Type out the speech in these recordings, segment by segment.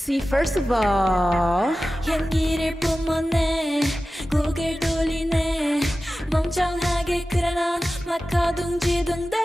See, first of all, 향기를 뿜어내 고개를 돌리네. 멍청하게 그래 넌막 허둥지둥대.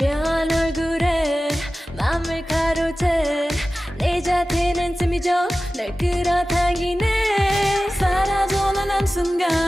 면 얼굴에 맘을 가로챈 내 자태는 틈이죠. 날 끌어당기네. 사라져는 한순간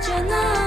Cho